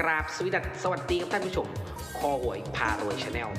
กราบสวีดัสสวัสดีครับท่านผู้ชม คอหวยพารวยชาแนล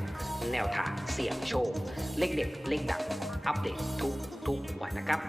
แนวทางเสี่ยงโชค เลขเด็ดเลขดังอัปเดตทุกทุกวันนะครับ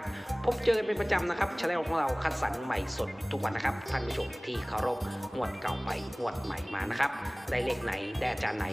พบเจอกันเป็นประจำนะครับชาแนลของเราคัดสรรใหม่สดทุกวันนะครับ ท่านผู้ชมที่เคารพงวดเก่าไปงวดใหม่มานะครับ ได้เลขไหนได้อาจารย์ไหน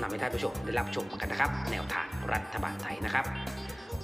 นำให้ท่านผู้ชมได้รับชมกันนะครับ แนวทางรัฐบาลไทยนะครับ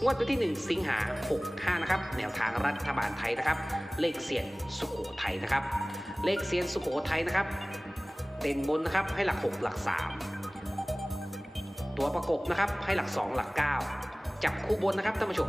งวดวันที่ 1 สิงหา65นะครับ แนวทางรัฐบาลไทยนะครับ เลขเสียนสุโขทัยนะครับ เลขเสียนสุโขทัยนะครับ เด่นบนนะครับให้หลัก 6 หลัก 3 ตัวประกบนะครับให้หลัก 2 หลัก 9 จับคู่บนนะครับท่านผู้ชม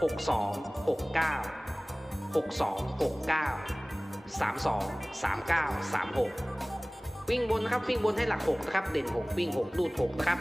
62 69 62 69 32 39 36 วิ่งบนนะครับวิ่งบนให้หลัก 6 นะครับ เด่น 6 วิ่ง 6 ลูด 6 นะครับ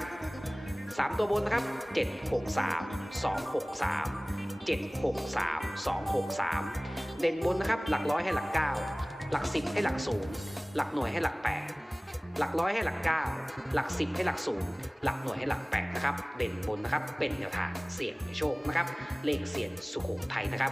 3 ตัวบนนะครับ 7 6 3 2 6 3 7 6 3 2 6 3 เด่นบนนะครับหลักร้อยให้หลัก 9 หลัก10ให้หลัก0หลักหน่วยให้หลัก8หลักร้อยให้หลัก9หลัก10ให้หลัก0หลักหน่วยให้หลัก8นะครับเด่นบนนะครับเป็นแนวทางเสี่ยงโชคนะครับเลขเสี่ยงสุโขทัยนะครับ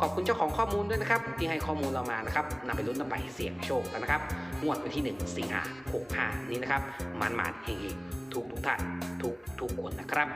ขอบคุณเจ้าของข้อมูลด้วยนะครับที่ให้ข้อมูลเรามานะครับนำไปลุ้นนำไปเสี่ยงโชคกันนะครับงวดวันที่ 1 สิงหา65นี้นะครับมันมานๆเฮงทุกทุกท่านทุกทุกคนนะครับ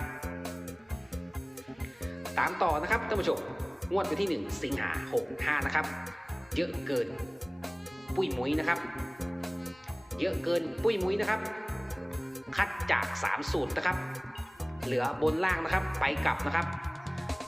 ตามต่อนะครับท่านผู้ชมงวดวันที่ 1 สิงหา65นะครับ เยอะเกิน ปุ้ยมุ้ยนะครับ เยอะเกินปุ้ยมุ้ยนะครับ คัดจาก 3 สูตรนะครับ เหลือบนล่างนะครับ ไปกลับนะครับ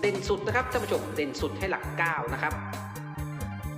เด่นสุดนะครับท่านผู้ชมเด่นสุดให้หลัก 9 นะครับ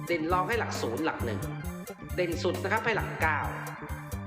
เด่นรองให้หลัก0หลัก1เด่นสุดนะครับให้หลัก 9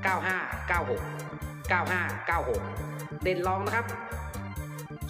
95 96 95 96 เด่นรองนะครับ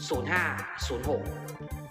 05 06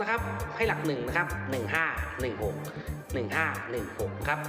นะครับ ให้หลัก1นะครับ15 16 15 16ครับ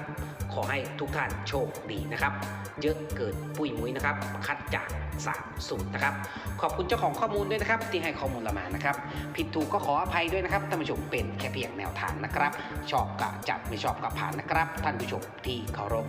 ขอให้ทุกท่านโชคดีนะครับ เยอะเกินปุยมุ้ยนะครับ คัดจาก3สูตรนะครับ ขอบคุณเจ้าของข้อมูลด้วยนะครับ ที่ให้ข้อมูลเรามานะครับ ผิดถูกก็ขออภัยด้วยนะครับท่านผู้ชมเป็นแค่เพียงแนวทางนะครับ ชอบกะจัดไม่ชอบกะผ่านนะครับ ท่านผู้ชมที่เคารพ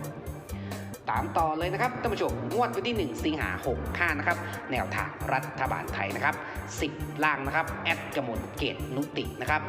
ตามต่อเลยนะครับท่านผู้ชมงวดวันที่ 1 สิงหา65นะครับแนวทางรัฐบาลไทยนะครับ10 ล่างนะครับแอดกมลเกตนุตินะครับ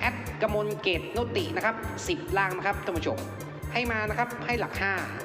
แอดกมลเกตนุตินะครับ10 ล่างนะครับท่านผู้ชมให้มานะครับให้หลัก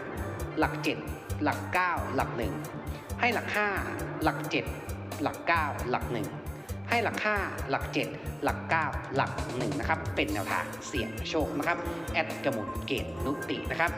5 หลัก 7 หลัก 9 หลัก 1 ให้หลัก 5 หลัก 7 หลัก 9 หลัก 1ให้หลัก 5 หลัก 7 หลัก 9 หลัก 1 นะครับ เป็นแนวทางเสี่ยงโชคนะครับ แอดกมลเกตนุตินะครับ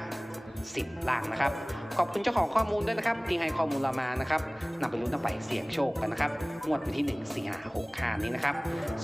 10 ล่างนะครับ ขอบคุณเจ้าของข้อมูลด้วยนะครับ ที่ให้ข้อมูลเรามานะครับนำไปลุ้นนำไปเสี่ยงโชคกันนะครับงวดวันที่ 1 สิงหาคม65นี้นะครับ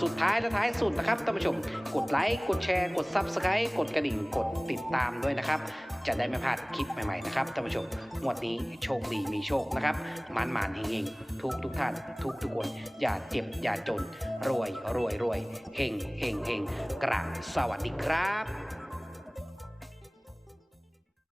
สุดท้ายและท้ายสุดนะครับท่านผู้ชม กดไลค์กดแชร์กด Subscribe กดกระดิ่งกดติดตามด้วยนะครับ จะได้ไม่พลาดคลิปใหม่ๆนะครับท่านผู้ชมงวดนี้โชคดีมีโชคนะครับมานมานเฮงๆทุกทุกท่านทุกทุกคน อย่าเจ็บอย่าจน รวยรวยรวยเฮงเฮงเฮงกราบสวัสดีครับ